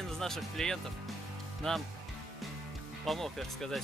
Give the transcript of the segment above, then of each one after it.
наших клиентов нам помог, так сказать,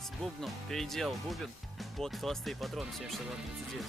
с бубном, переделал бубен под холостые патроны 762-39.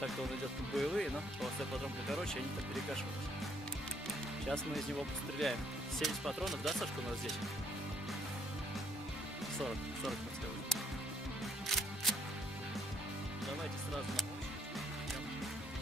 Так-то он идет боевые, но холостой патрон покороче, они там перекашиваются. Сейчас мы из него постреляем. 70 патронов, да, Сашка, у нас здесь? 40, 40 подскажу. Давайте сразу на очередь.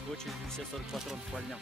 В очередь все 40 патронов вольнем.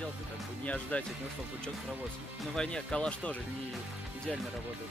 сделка, как бы не ожидать от него, что он тут что-то работает. На войне калаш тоже не идеально работает.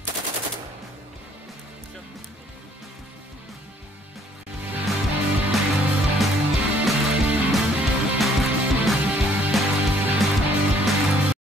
Все.